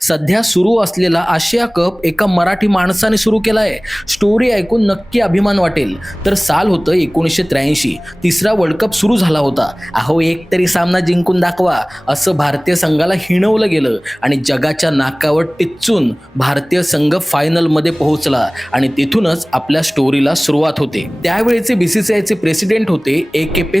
सध्या सुरू असलेला आशिया कप एका मराठी माणसाने सुरू केलाय. स्टोरी ऐकून नक्की अभिमान वाटेल. तर साल होतं एकोणीसशे त्र्याऐंशी. तिसरा वर्ल्ड कप सुरू झाला होता. अहो एक तरी सामना जिंकून दाखवा. असं भारतीय संघाला हिणवलं गेलं आणि जगाच्या नाकावर टिचून भारतीय संघ फायनलमध्ये पोहोचला आणि तिथूनच आपल्या स्टोरीला सुरुवात होते. त्यावेळेचे बीसीसीआयचे प्रेसिडेंट होते ए के पे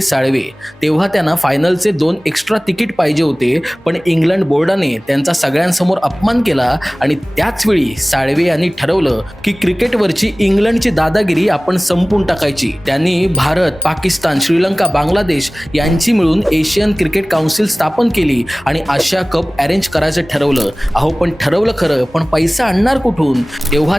साळवे. तेव्हा त्यांना फायनलचे दोन एक्स्ट्रा तिकीट पाहिजे होते पण इंग्लंड बोर्डाने त्यांचा सगळ्यांसमोर अपमान केला आणि त्याचवेळी साळवे यांनी ठरवलं की क्रिकेटवरची इंग्लंडची दादागिरी आपण संपून टाकायची. त्यांनी भारत पाकिस्तान श्रीलंका बांगलादेश यांची मिळून एशियन क्रिकेट काउन्सिल स्थापन केली आणि आशिया कप अरेंज करायचं ठरवलं. अहो पण ठरवलं खरं पण पैसा आणणार कुठून? तेव्हा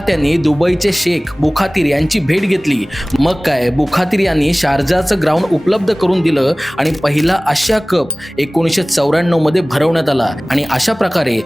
त्यांनी दुबईचे शेख बुखातीर यांची भेट घेतली. मग काय? बुखातीर यांनी शारजाचं ग्राउंड उपलब्ध करून दिलं आणि पहिला आशिया कप एकोणीसशे चौऱ्याण्णवमध्ये भरवण्यात आला. आणि अशा प्रकारे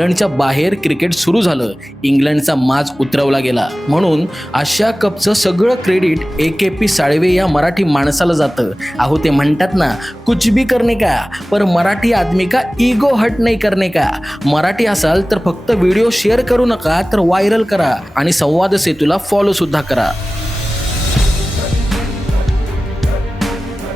इंग्लंडच्या बाहेर क्रिकेट सुरू झालं. इंग्लंडचा माज उतरवला गेला. म्हणून आशिया कपचं सगळं credit A K P Salve या मराठी माणसाला जातं. अहो ते म्हणतात ना कुछ भी करणे का पर मराठी आदमी का इगो हट नाही करणे का. मराठी असाल तर फक्त व्हिडिओ शेअर करू नका तर व्हायरल करा आणि संवाद सेतूला फॉलो सुद्धा करा.